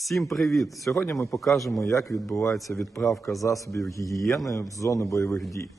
Всім привіт! Сьогодні ми покажемо, як відбувається відправка засобів гігієни в зону бойових дій.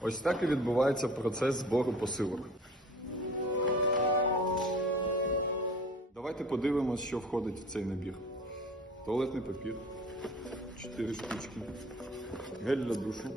Ось так і відбувається процес збору посилок. Давайте подивимось, що входить в цей набір. Туалетний папір, 4 штучки, гель для душу,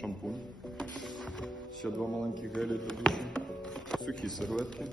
шампунь, ще два маленькі гелі для душу, сухі серветки,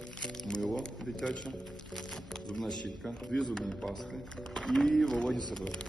мило дитяче, зубна щітка, дві зубні пасти і вологі серветки.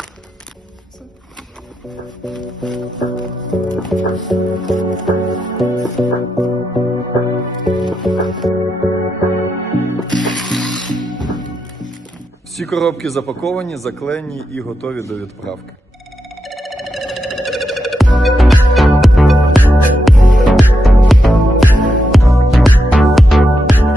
Всі коробки запаковані, заклеєні і готові до відправки.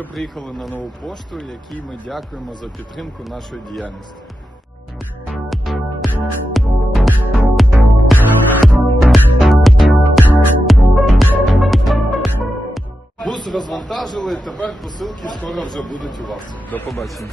Вже приїхали на нову пошту, якій ми дякуємо за підтримку нашої діяльності. Бус розвантажили, тепер посилки скоро вже будуть у вас. До побачення.